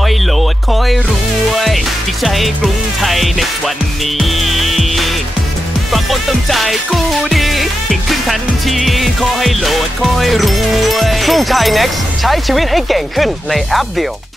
อยโหลดคอยรวยที่ใช้กรุงไทยในวันนี้ฝากโอนต้มใจกู้ดีเก่งขึ้นทันทีขอให้โหลดคอยรวยกรุงไทย next ใช้ชีวิตให้เก่งขึ้นในแอปเดียว